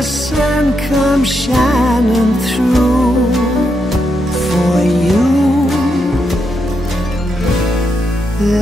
the sun come shining through for you.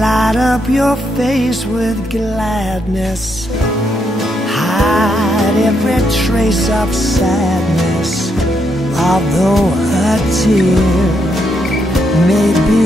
Light up your face with gladness. Hide every trace of sadness. Although a tear may be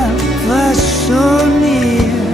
ever so near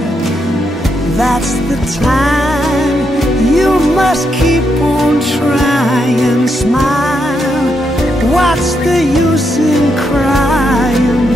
that's the time you must keep on trying smile. What's the use in crying?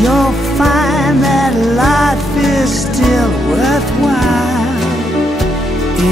You'll find that life is still worthwhile.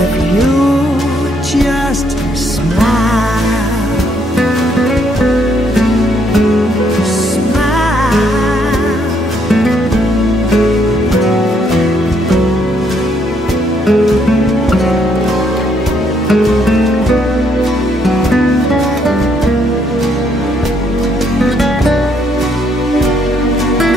If you just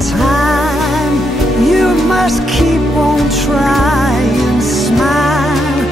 time you must keep on trying. Smile.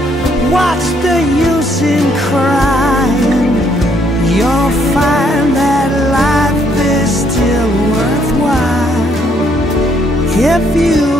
What's the use in crying? You'll find that life is still worthwhile if you